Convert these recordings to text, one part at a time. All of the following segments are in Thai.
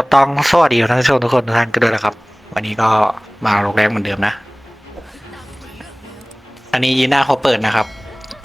ก็ต้องสวัสดีท่านผู้ชมทุกคนทุกท่านกันด้วยนะครับ วันนี้ก็มาโรงแรมเหมือนเดิมนะ อันนี้ยีน่าเขาเปิดนะครับ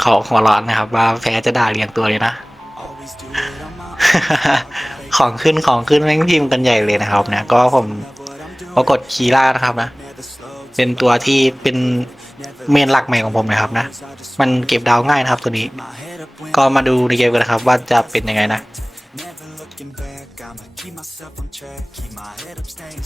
เขาหัวร้อนนะครับ ว่าแพ้จะด่าเรียงตัวเลยนะ ของขึ้นของขึ้นแม่งพิมพ์กันใหญ่เลยนะครับนะก็ผมปรากฏคีร่านะครับนะ เป็นตัวที่เป็นเมนหลักใหม่ของผมนะครับนะ มันเก็บดาวง่ายนะครับตัวนี้ ก็มาดูในเกมกันนะครับ ว่าจะเป็นยังไงนะ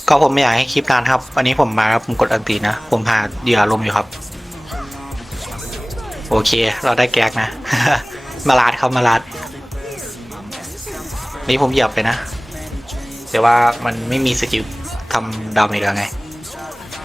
ก็ผมไม่อยากให้คลิปนานครับ วันนี้ผมมาครับผมกดอันตีนะ ผมหาเหยื่อลมอยู่ครับ โอเค เราได้แก๊กนะ มาลาดครับมาลาด นี่ผมเหยียบไปนะ แต่ว่ามันไม่มีสกิลทำดาเมจแล้วไง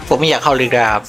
ผมไม่อยากเข้าลึกเลยครับ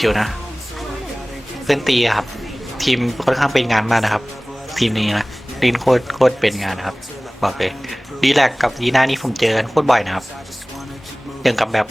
ชิวๆนะ เพื่อนตีครับ ทีมค่อนข้างเป็นงานมากนะครับ ทีมนี้นะ ดินโคตรโคตรเป็นงานนะครับบอกเลยดีแลกกับดีน่านี่ผมเจอกันโคตรบ่อยนะครับอยังกับแบบ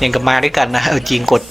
อยังกับมาด้วยกันนะเออจริงกด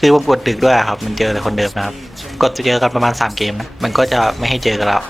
คือผมกดดึกด้วยครับ มันเจอแต่คนเดิมนะครับ กดจะเจอกันประมาณสามเกมนะมันก็จะไม่ให้เจอกันแล้ว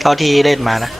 เท่าที่เล่นมานะ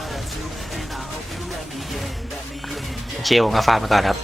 โอเคผมก็ฟาร์มไปก่อนครับ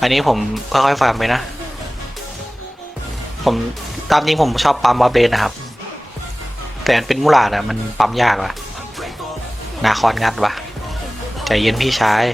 อันนี้ผมค่อยๆฟาร์มไปนะ ผมตามจริงผมชอบปั๊มบอเบนนะครับ แต่มันเป็นมูลาดอะมันปั๊มยากว่ะ นาคอนงัดว่ะใจเย็นพี่ชาย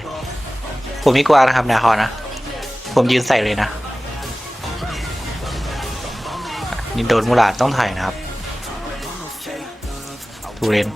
ผมไม่กลัวนะครับนาคอนนะ ผมยืนใส่เลยนะ นี่โดนมูลาดต้องถ่ายนะครับทูเรน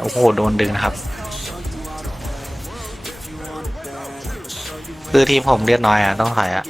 โอ้โหโดนดึงนะครับ คือทีมผมเลือดน้อยอะต้องถ่ายอะ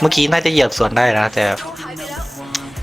เมื่อกี้น่าจะเหยียบสวนได้นะแต่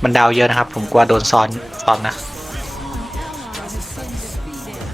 มันดาวเยอะนะครับ ผมกลัวโดนซ้อนซ้อนนะ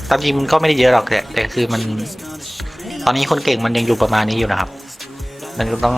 ตามจริงมันก็ไม่ได้เยอะหรอกแต่แต่คือมัน ตอนนี้คนเก่งมันยังอยู่ประมาณนี้อยู่นะครับ มันก็ต้อง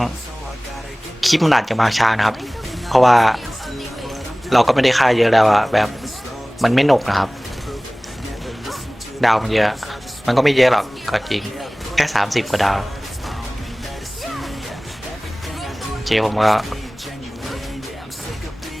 คลิปมันอาจจะมาช้านะครับ เพราะว่าเราก็ไม่ได้ค่าเยอะแล้วอะแบบมันไม่หนกนะครับ ดาวมันเยอะ มันก็ไม่เยอะหรอกก็จริง แค่สามสิบกว่าดาวเคผมก็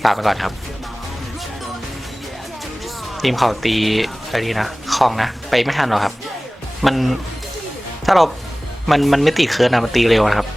ตามไปก่อนครับ ทีมเขาตีอะไรดีนะคลองนะ ไปไม่ทันหรอกครับ มันถ้าเรา มันมันไม่ติดเคิร์นนะมันตีเร็วนะครับ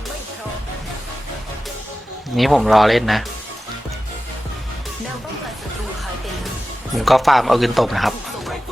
นี้ผมรอเล่นนะผมก็ฟาร์มเอาเงินตบนะครับ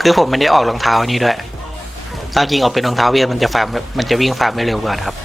คือผมไม่ได้ออกรองเท้านี้ด้วยตามจริงออกเป็นรองเท้าเวียนมันจะฟาร์มมันจะวิ่งฟาร์มได้เร็วกว่านะครับ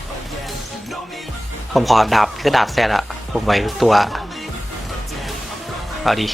ผมขอดาบคือดาบแซดอะผมไว้ทุกตัว เอาดี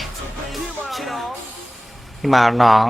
พี่มาน้อง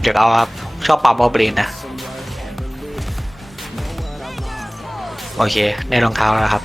เดี๋ยวเอาครับชอบปั๊มบอลเบรนนะ โอเคได้รองเท้าแล้วครับ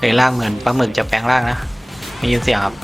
ในร่างเหมือนปลาหมึกจะแปลงร่างนะมียินเสียงครับ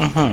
อือหือ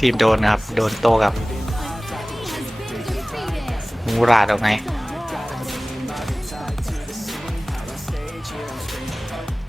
ทีมโดนนะครับ โดนโตกับมูราดออกไง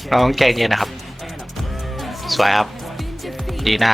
เราต้องใจเย็นนะครับ สวยครับ ดีหน้า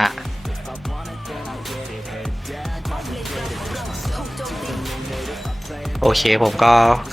โอเค ผมก็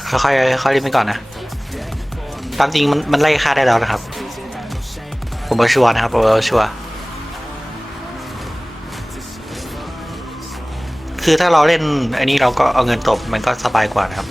ค่อยๆค่อยๆเล่นไปก่อนนะ ตามจริงมันมันไล่ฆ่าได้แล้วนะครับ ผมเอาชัวร์นะครับผมเอาชัวร์ คือถ้าเราเล่นอันนี้เราก็เอาเงินตบมันก็สบายกว่านะครับ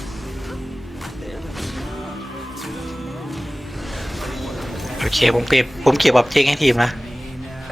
โอเคผมเก็บผมเก็บแบบเจ๊งให้ทีมนะ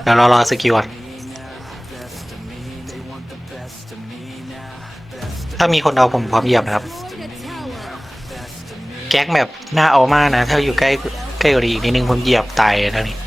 เดี๋ยวเรารอสกิลก่อนถ้ามีคนเอาผมพร้อมเหยียบนะครับ แก๊กแบบน่าเอามากนะ ถ้าอยู่ใกล้ใกล้กว่านี้อีกนิดนึงผมเหยียบตายแล้วนี่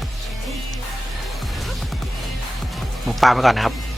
ผมฟาร์มไปก่อนนะครับ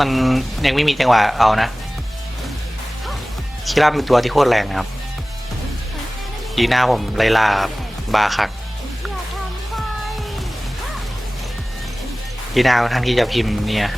มันยังไม่มีจังหวะเอานะคิราเป็นตัวที่โคตรแรงนะครับยีหน้าผมไลลารับบาคักยีหน้าค่อนที่จะพิมพ์เนี่ย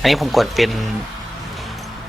อันนี้ผมกดเป็น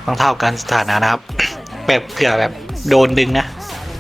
รองเท้ากันสถานะนะครับ แบบเผื่อแบบโดนดึงนะ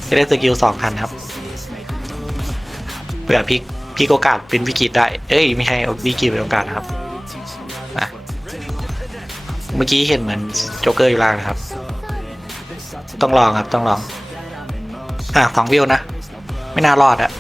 จะได้สกิลสองพันครับเผื่อพลิกพลิกโอกาสเป็นวิกฤตได้ เอ้ย ไม่ใช่วิกฤตเป็นโอกาสนะครับ เมื่อกี้เห็นเหมือนโจ๊กเกอร์อยู่ล่างนะครับ ต้องลองครับต้องลอง อะสองวิวนะ ไม่น่ารอดอะ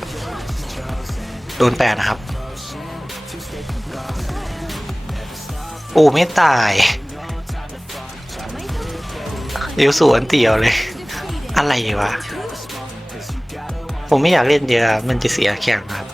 โดนแปดนะครับ โอ้ไม่ตายเดี๋ยวสวนเตี่ยวเลย อะไรวะ ผมไม่อยากเล่นเยอะมันจะเสียแข่งครับ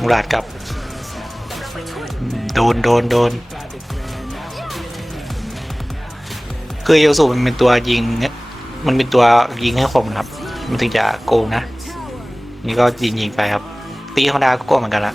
มูราดกับ โดนโดนโดนคือเอลสูมันเป็นตัวยิง มันเป็นตัวยิงให้คมครับ มันถึงจะโกงนะ นี่ก็ยิงยิงไปครับ ตีธรรมดาก็โกงเหมือนกันละ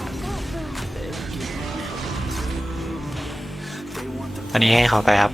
อันนี้ให้เขาไปครับ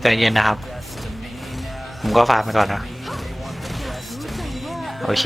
ใจเย็นนะครับ ผมก็ฟาร์มไปก่อนนะ โอเค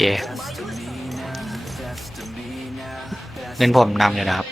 เงินผมนำอยู่นะครับ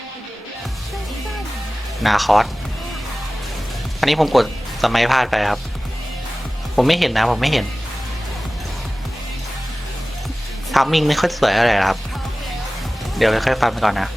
นาคอสอันนี้ผมกดสมัยพลาดไปครับ ผมไม่เห็นนะ ผมไม่เห็นทามมิ่งไม่ค่อยสวยอะไรครับ เดี๋ยวเราค่อยฟังไปก่อนนะ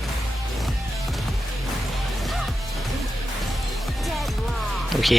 โอเค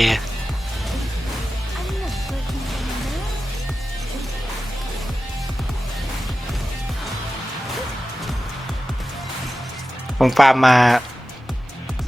ผมฟาร์มมา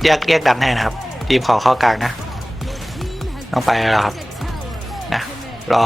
แยกแยกดันให้นะครับ ทีมขอเข้ากลางนะ ต้องไปแล้วครับ นะ รอ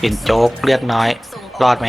ปิ่นโจ๊กเลือดน้อย รอดไหม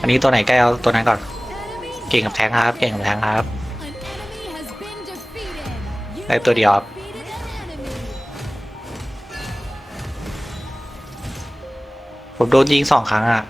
อันนี้ตัวไหนใกล้เอาตัวนั้นก่อน เก่งกับแทงครับ เก่งกับแทงครับ ได้ตัวเดียวครับผมโดนยิงสองครั้งอะ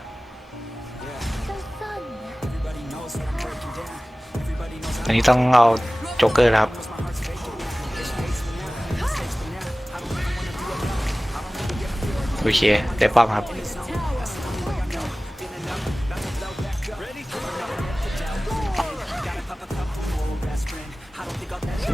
นี้ต้องเอาโจ๊กเกอร์ครับ โอเคได้ป้อมครับ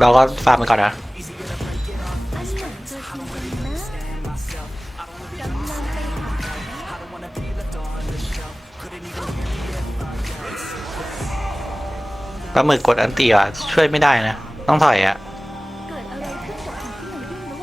เราก็ฟาร์มไปก่อนนะ ปลาหมึกกดอันตีอะช่วยไม่ได้นะ ต้องถอยอะ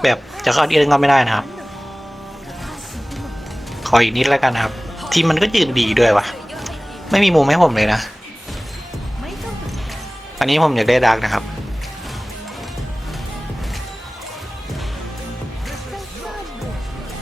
แบบจะเข้าดีเล่นก็ไม่ได้นะครับ ขออีกนิดแล้วกันนะครับ ทีมมันก็ยืนดีด้วยวะไม่มีมุมให้ผมเลยนะ อันนี้ผมอยากได้ดาร์กนะครับ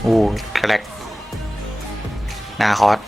อู้แคลกนาคอส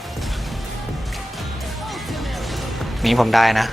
นี้ผมได้นะ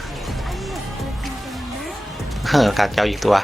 เออกัดเจ้าอีกตัว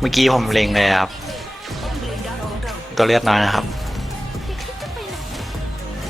เมื่อกี้ผมเล็งเลยครับ ตัวเลือดน้อยนะครับ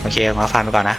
โอเคมาฟันไปก่อนนะ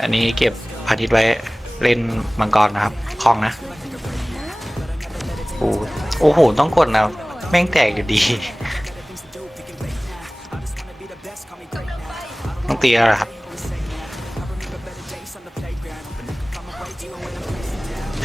อันนี้เก็บพาทิตย์ไว้เล่นมังกรนะครับคลองนะโอ้โห ต้องกดนะ แม่งแตกอยู่ดี ต้องตีแล้วครับ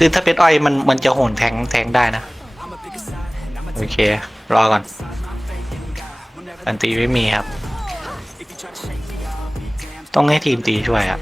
คือถ้าเป็นอ้อยมันมันจะโหนแทงแทงได้นะ โอเค รอก่อน อันตีไม่มีครับ ต้องให้ทีมตีช่วยครับ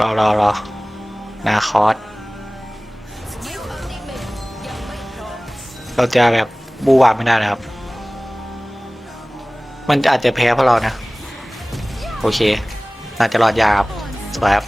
รอรอรอนาคอสเราจะแบบบูวาไม่ได้นะครับ มันอาจจะแพ้เพราะเรานะ โอเค น่าจะรอดยาครับสวยครับ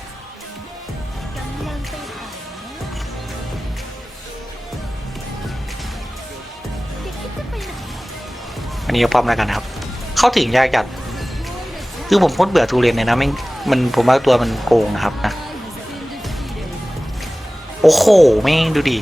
อันนี้ก็ป้อมแล้วกันครับ เข้าถึงยากจัดคือผมโคตรเบื่อทูเรนเลยนะไม่มันผมว่าตัวมันโกงนะครับนะโอ้โหไม่งดูดิ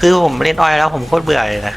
คือผมเล่นอ้อยแล้วผมโคตรเบื่อเลยนะ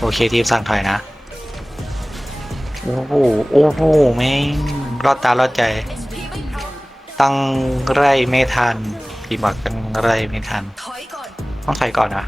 โอเคทีมสั่งถอยนะ โอ้โห โอ้โห แม่งรอดตารอดใจ ตั้งไรไม่ทันพี่บอกตั้งไรไม่ทัน ต้องถอยก่อนนะ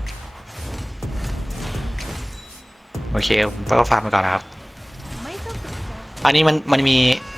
โอเคผมก็ฟาร์มไปก่อนนะครับ อันนี้มันมันมี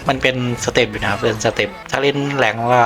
มันเป็นสเต็ปอยู่นะครับเป็นสเต็ปถ้าเล่นแรงว่า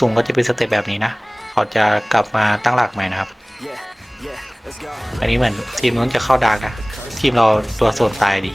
สูงๆก็จะเป็นสเต็ปแบบนี้นะเขาจะกลับมาตั้งหลักใหม่นะครับ อันนี้เหมือนทีมนู้นจะเข้าดาร์กนะทีมเราตัวโซนตายดี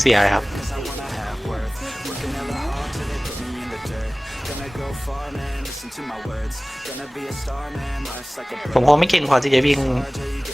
เสียเลยครับ ผมคงไม่เก่งพอที่จะวิ่ง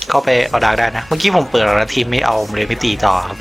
เข้าไปเอาดาร์กได้นะ เมื่อกี้ผมเปิดแล้วทีมไม่เอาเลยไปตีต่อครับ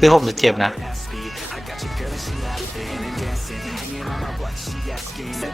คือผมจะเจ็บนะ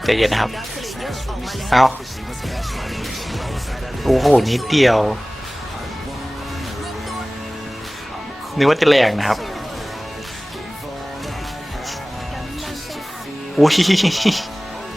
ใจเย็นนะครับ เอาโอ้โหนิดเดียว นึกว่าจะแรงนะครับอุ้ย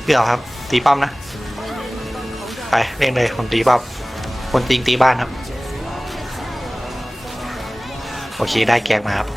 เกือบครับ ตีป้อมนะ ไปเล่นเลยคนตีป้อมคนจริงตีบ้านครับ โอเคได้แกงมาครับ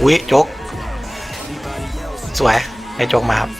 อุ้ยจก สวย ได้โจกมาครับ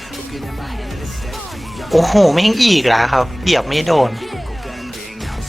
โอ้โหไม่งอีกแล้วครับ เหยียบไม่โดน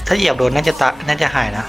ถ้าเหยียบโดนน่าจะตะน่าจะหายนะ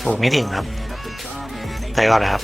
โอ้ไม่ถึงครับใส่ก่อนนะครับ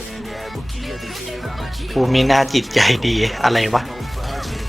กูมีหน้าจิตใจดีอะไรวะ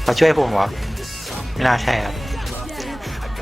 มาช่วยผมเหรอไม่น่าใช่ครับ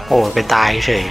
โอ้ไปตายเฉย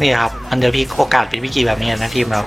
นี่ครับอันเดอร์พีโอกาสเป็นวิกฤตแบบนี้นะทีมเรา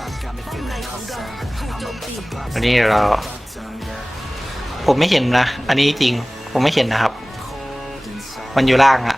วันนี้เรา ผมไม่เห็นนะ อันนี้จริง ผมไม่เห็นนะครับ มันอยู่ล่างอะ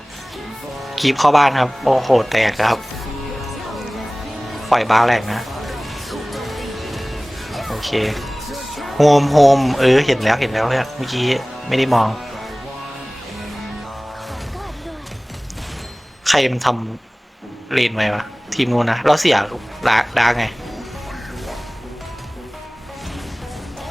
คีบเข้าบ้านครับ โอ้โห แตกแล้วครับ ปล่อยบ้าแรงนะ โอเค โฮมโฮมเออ เห็นแล้วเห็นแล้วเมื่อกี้ไม่ได้มอง ใครมันทำเลนไว้วะทีมนู้นนะ เราเสียดาดาไง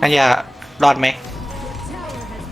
น่าจะรอดไหม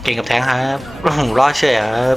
เก่งกับแทงครับอื้อหือรอดเฉยครับ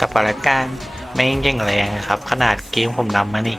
กับอะไรกันไม่เก่งแรงครับ ขนาดเกมผมนำมานี่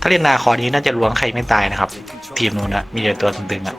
ถ้าเล่นนาคอนี้น่าจะล้วงใครไม่ตายนะครับ ทีมนู้นนะมีแต่ตัวตึงๆอะ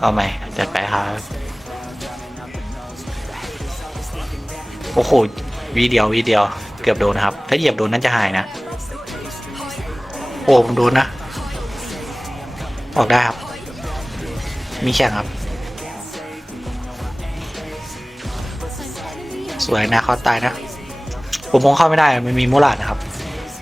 เอาไหมจัดไปครับโอ้โหวีเดียววีเดียว เกือบโดนนะครับ ถ้าเหยียบโดนน่าจะหายนะ โอ้ผมโดนนะ ออกได้ครับ มีแข่งครับ สวยนะเขาตายนะ ผมมองเข้าไม่ได้มันมีมูลาดนะครับ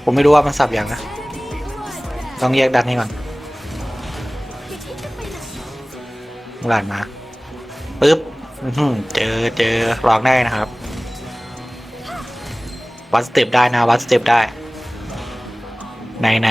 ผมไม่รู้ว่ามันสับอย่างนะ ต้องแยกดันให้ก่อนมูลาดมาปึ๊บเจอเจอลองได้นะครับ วัดสเต็ปได้นะวัดสเต็ปได้ ในใน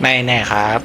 ไม่แน่ครับ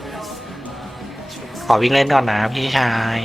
ขอวิ่งเล่นก่อนนะพี่ชาย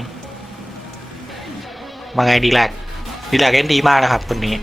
มาไงดีแลกดีแลกเล่นดีมากนะครับคนนี้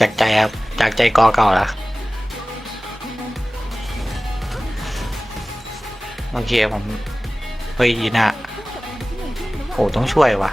จากใจครับ จากใจกอเก่าละโอเคผมเฮ้ยยีน่ะโอ้ต้องช่วยวะ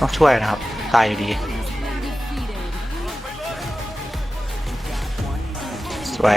ต้องช่วยนะครับ ตายอยู่ดี สวย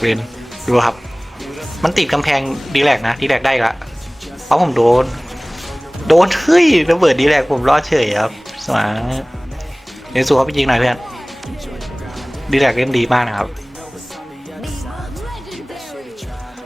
เรียนดูครับ มันติดกำแพงดีแลกนะดีแลกได้ละเพราะผมโดน โดนเฮ้ยระเบิดดีแลกผมรอดเฉยครับสวยเดี๋ยวสูเขาไปยิงหน่อยเพื่อนดีแลกเล่นดีมากนะครับ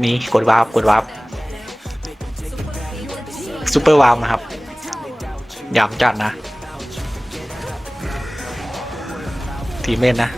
นี่กดวาร์ปกดวาร์ปซูเปอร์วาร์ปนะครับ ยำจัดนะ ทีเล่นนะ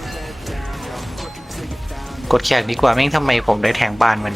กดแข่งดีกว่าแม่งทำไมผมได้แทงบ้านมัน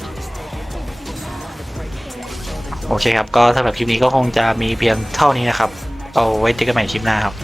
โอเคครับ ก็สำหรับคลิปนี้ก็คงจะมีเพียงเท่านี้นะครับ เอาไว้เจอกันใหม่คลิปหน้าครับ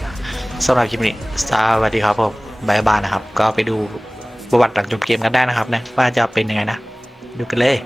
สำหรับคลิปนี้สวัสดีครับผมบายบายนะครับ ก็ไปดูประวัติหลังจบเกมกันได้นะครับนะว่าจะเป็นยังไงนะ ดูกันเลย